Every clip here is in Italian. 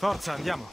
Forza, andiamo.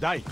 Dai.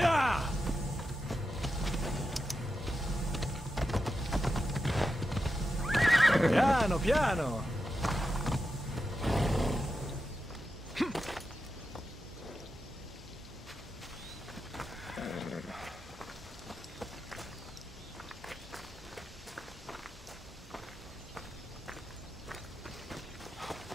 Ah! Piano, piano.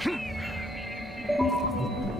フッ。